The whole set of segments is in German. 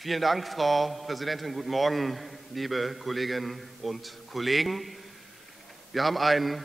Vielen Dank, Frau Präsidentin. Guten Morgen, liebe Kolleginnen und Kollegen. Wir haben ein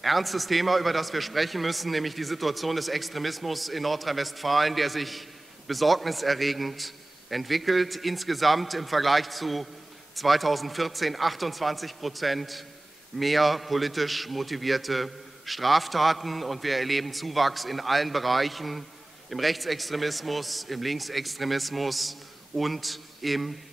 ernstes Thema, über das wir sprechen müssen, nämlich die Situation des Extremismus in Nordrhein-Westfalen, der sich besorgniserregend entwickelt. Insgesamt im Vergleich zu 2014 28 Prozent mehr politisch motivierte Straftaten und wir erleben Zuwachs in allen Bereichen, im Rechtsextremismus, im Linksextremismus und im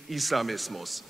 Islamismus.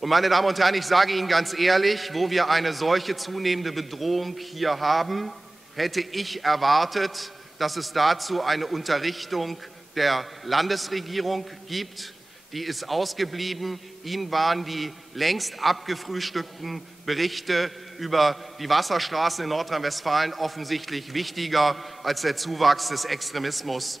Und meine Damen und Herren, ich sage Ihnen ganz ehrlich, wo wir eine solche zunehmende Bedrohung hier haben, hätte ich erwartet, dass es dazu eine Unterrichtung der Landesregierung gibt. Die ist ausgeblieben. Ihnen waren die längst abgefrühstückten Berichte über die Wasserstraßen in Nordrhein-Westfalen offensichtlich wichtiger als der Zuwachs des Extremismus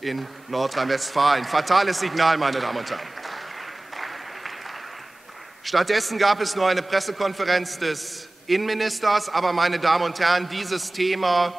in Nordrhein-Westfalen. Fatales Signal, meine Damen und Herren. Stattdessen gab es nur eine Pressekonferenz des Innenministers. Aber, meine Damen und Herren, dieses Thema,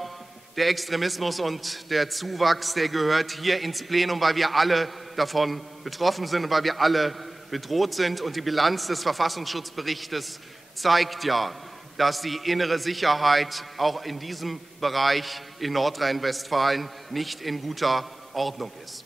der Extremismus und der Zuwachs, der gehört hier ins Plenum, weil wir alle davon betroffen sind und weil wir alle bedroht sind. Und die Bilanz des Verfassungsschutzberichtes zeigt ja, dass die innere Sicherheit auch in diesem Bereich in Nordrhein-Westfalen nicht in guter Ordnung ist.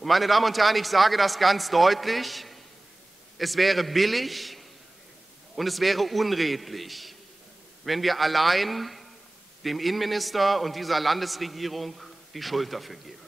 Und meine Damen und Herren, ich sage das ganz deutlich. Es wäre billig und es wäre unredlich, wenn wir allein dem Innenminister und dieser Landesregierung die Schuld dafür geben.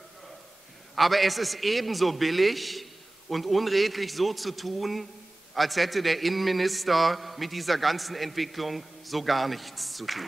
Aber es ist ebenso billig und unredlich, so zu tun, als hätte der Innenminister mit dieser ganzen Entwicklung so gar nichts zu tun.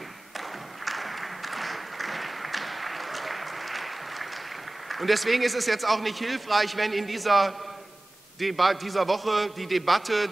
Und deswegen ist es jetzt auch nicht hilfreich, wenn in dieser dieser Woche die Debatte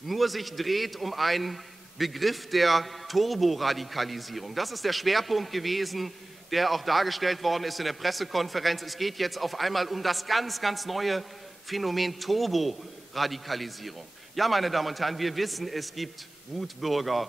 nur sich dreht um einen Begriff der Turboradikalisierung. Das ist der Schwerpunkt gewesen, der auch dargestellt worden ist in der Pressekonferenz. Es geht jetzt auf einmal um das ganz, ganz neue Phänomen Turboradikalisierung. Ja, meine Damen und Herren, wir wissen, es gibt Wutbürger,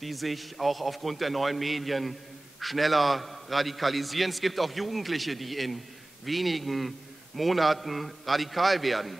die sich auch aufgrund der neuen Medien schneller radikalisieren. Es gibt auch Jugendliche, die in wenigen Monaten radikal werden.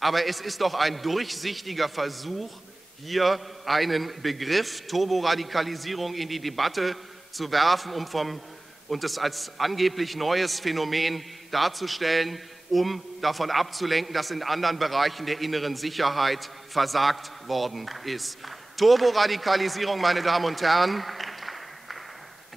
Aber es ist doch ein durchsichtiger Versuch, hier einen Begriff Turboradikalisierung in die Debatte zu werfen, um vom, und es als angeblich neues Phänomen darzustellen, um davon abzulenken, dass in anderen Bereichen der inneren Sicherheit versagt worden ist. Turboradikalisierung, meine Damen und Herren,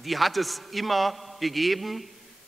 die hat es immer gegeben,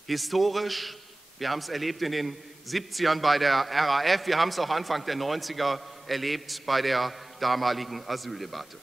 historisch, wir haben es erlebt in den 70ern bei der RAF, wir haben es auch Anfang der 90er erlebt bei der damaligen Asyldebatte.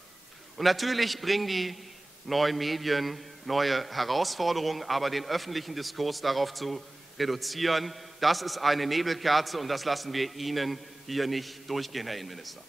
Und natürlich bringen die neuen Medien neue Herausforderungen, aber den öffentlichen Diskurs darauf zu reduzieren, das ist eine Nebelkerze und das lassen wir Ihnen hier nicht durchgehen, Herr Innenminister.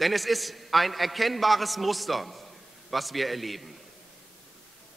Denn es ist ein erkennbares Muster, was wir erleben.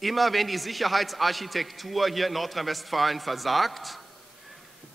Immer wenn die Sicherheitsarchitektur hier in Nordrhein-Westfalen versagt,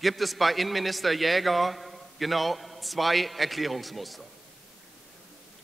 gibt es bei Innenminister Jäger genau zwei Erklärungsmuster.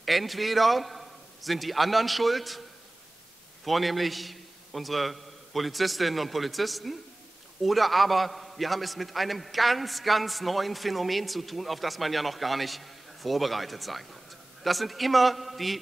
Entweder sind die anderen schuld, vornehmlich unsere Polizistinnen und Polizisten, oder aber wir haben es mit einem ganz, ganz neuen Phänomen zu tun, auf das man ja noch gar nicht vorbereitet sein konnte. Das sind immer die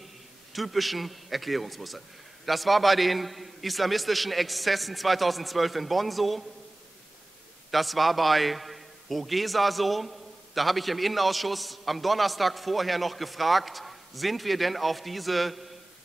typischen Erklärungsmuster. Das war bei den islamistischen Exzessen 2012 in Bonn so. Das war bei Hogesa so. Da habe ich im Innenausschuss am Donnerstag vorher noch gefragt, sind wir denn auf diese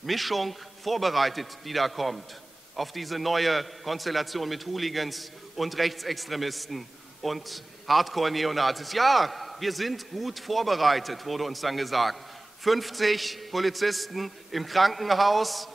Mischung vorbereitet, die da kommt, auf diese neue Konstellation mit Hooligans und Rechtsextremisten und Hardcore-Neonazis. Ja, wir sind gut vorbereitet, wurde uns dann gesagt. 50 Polizisten im Krankenhaus,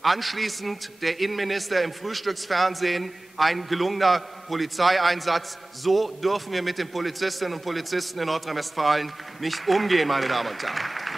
Anschließend der Innenminister im Frühstücksfernsehen ein gelungener Polizeieinsatz. So dürfen wir mit den Polizistinnen und Polizisten in Nordrhein-Westfalen nicht umgehen, meine Damen und Herren.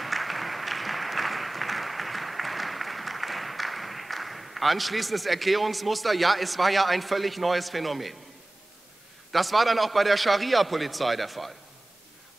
Anschließendes Erklärungsmuster, ja, es war ja ein völlig neues Phänomen. Das war dann auch bei der Scharia-Polizei der Fall.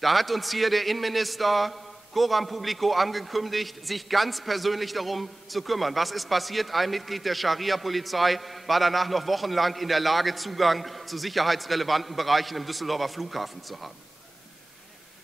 Da hat uns hier der Innenminister Coram Publico angekündigt, sich ganz persönlich darum zu kümmern. Was ist passiert? Ein Mitglied der Scharia-Polizei war danach noch wochenlang in der Lage, Zugang zu sicherheitsrelevanten Bereichen im Düsseldorfer Flughafen zu haben.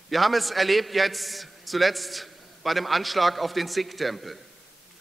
Wir haben es erlebt jetzt zuletzt bei dem Anschlag auf den Sikh-Tempel.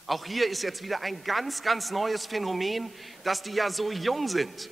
Auch hier ist jetzt wieder ein ganz, ganz neues Phänomen, dass die ja so jung sind,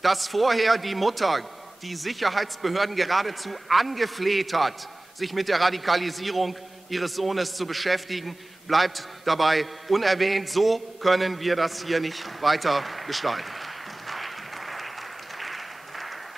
dass vorher die Mutter die Sicherheitsbehörden geradezu angefleht hat, sich mit der Radikalisierung ihres Sohnes zu beschäftigen, bleibt dabei unerwähnt. So können wir das hier nicht weiter gestalten.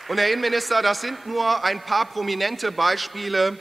Und Herr Innenminister, das sind nur ein paar prominente Beispiele,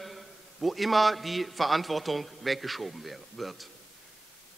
wo immer die Verantwortung weggeschoben wird.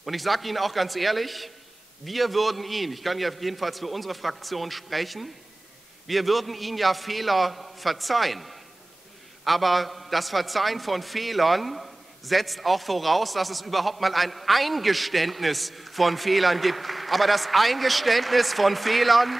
Und ich sage Ihnen auch ganz ehrlich, wir würden Ihnen, ich kann ja jedenfalls für unsere Fraktion sprechen, wir würden Ihnen ja Fehler verzeihen. Aber das Verzeihen von Fehlern setzt auch voraus, dass es überhaupt mal ein Eingeständnis von Fehlern gibt. Aber das Eingeständnis von Fehlern,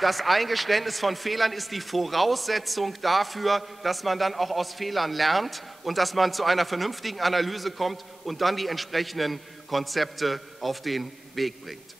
das Eingeständnis von Fehlern ist die Voraussetzung dafür, dass man dann auch aus Fehlern lernt und dass man zu einer vernünftigen Analyse kommt und dann die entsprechenden Konzepte auf den Weg bringt.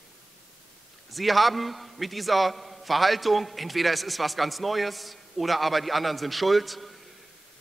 Sie haben mit dieser Verhaltung, entweder es ist was ganz Neues oder aber die anderen sind schuld,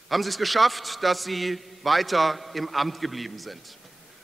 haben Sie es geschafft, dass Sie weiter im Amt geblieben sind.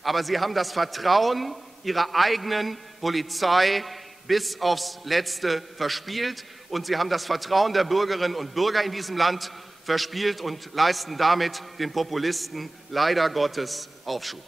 Aber Sie haben das Vertrauen Ihrer eigenen Polizei bis aufs Letzte verspielt und Sie haben das Vertrauen der Bürgerinnen und Bürger in diesem Land verspielt und leisten damit den Populisten leider Gottes Aufschub.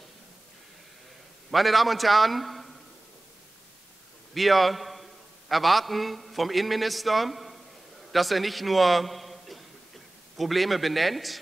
Meine Damen und Herren, wir erwarten vom Innenminister, dass er nicht nur Probleme benennt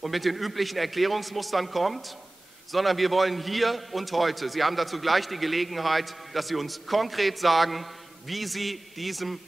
und mit den üblichen Erklärungsmustern kommt, sondern wir wollen hier und heute, Sie haben dazu gleich die Gelegenheit, dass Sie uns konkret sagen, wie Sie diesem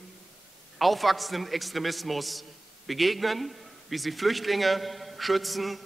aufwachsenden Extremismus begegnen, wie Sie Flüchtlinge schützen,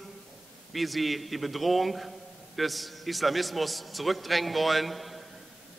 wie Sie die Bedrohung des Islamismus zurückdrängen wollen,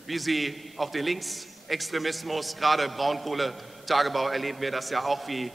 wie Sie auch den Links Extremismus, gerade Braunkohletagebau erleben wir das ja auch, wie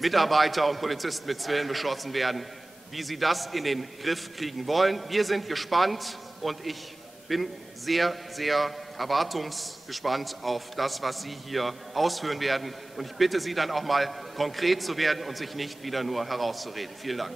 Mitarbeiter und Polizisten mit Zwillen beschossen werden, wie sie das in den Griff kriegen wollen. Wir sind gespannt und ich bin sehr, sehr erwartungsgespannt auf das, was Sie hier ausführen werden. Und ich bitte Sie dann auch mal konkret zu werden und sich nicht wieder nur herauszureden. Vielen Dank.